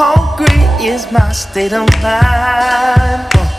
hungry is my state of mind. Uh,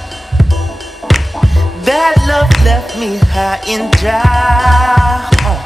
Bad love left me high and dry. Uh,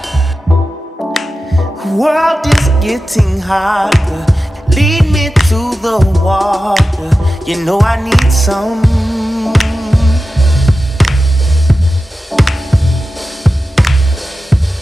World is getting harder. Lead me to the water. You know I need some.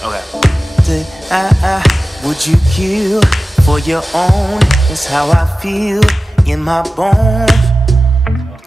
Okay. I, I, would you kill for your own? That's how I feel in my bones.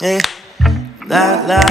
Hey, la la,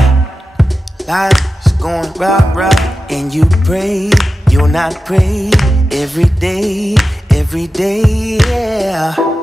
life's going right, right, and you pray. you're not pray every day, every day, yeah.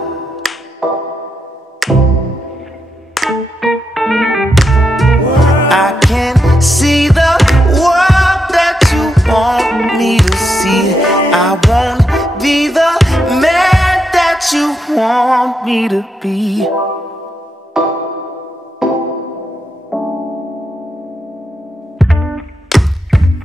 Want me to be.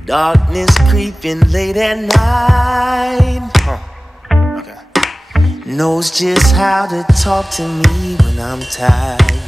Darkness creeping late at night. Huh. Okay. Knows just how to talk to me when I'm tired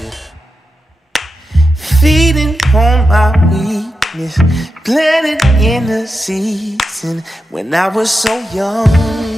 feeding on my weakness, planted in the season when I was so young.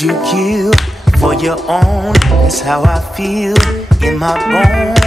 You kill for your own? That's how I feel in my bones.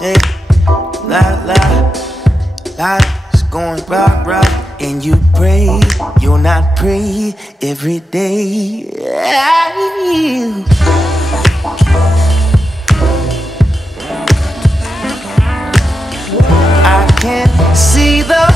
Hey, la la, life's going right, right, and you pray. You'll not pray every day. I can see the